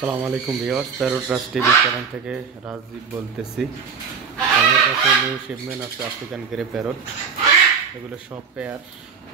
সালাম আলাইকুম viewers parrot Raj TV channel থেকে রাজদীপ বলতেছি। আমার কাছে নিউ শিপমেন্ট আছে আফ্রিকান গ্রে প্যারোট এগুলো সব পেয়ার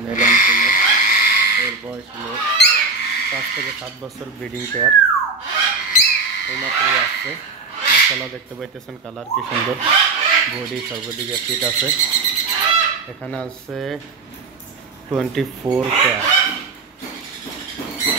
মেল অ্যান্ড ফিমেল এর বয়স হলো পাঁচ থেকে সাত বছর ব্রিডিং পেয়ার আসছে। মশলা দেখতে পাইতেছেন কালার কি সুন্দর। বডি সর্বদিকে ফিট আছে। এখানে আছে টোয়েন্টি ফোর পেয়ার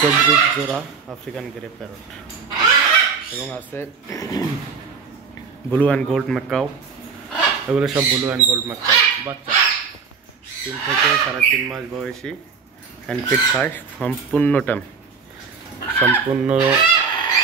চব্বিশ জোড়া আফ্রিকান গ্রে প্যারট এবং আছে ব্লু অ্যান্ড গোল্ড ম্যাকাও। এগুলো সব ব্লু অ্যান্ড গোল্ড ম্যাকাও। বাচ্চা। তিন থেকে সাড়ে তিন মাস বয়সী। হ্যান্ড ফিট খায় সম্পূর্ণ টাইম সম্পূর্ণ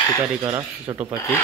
শিকারি করা ছোটো পাখি।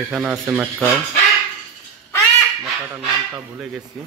এখানে আছে ম্যাকাও। ম্যাকাটার নামটা ভুলে গেছি।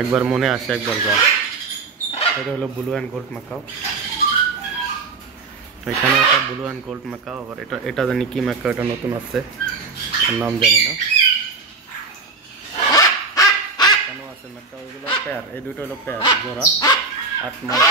একবার মনে আসে, একবার যায় এটা হলো ব্লু অ্যান্ড গোল্ড মাকাও এখানে একটা ব্লু অ্যান্ড গোল্ড মাকাও আবার এটা এটা জানি কি মাকাও এটা নতুন আছে নাম জানি না। এখানেও আছে মেকা ওইগুলো পেয়ার এই দুটো হলো পেয়ার জোড়া। আট মাস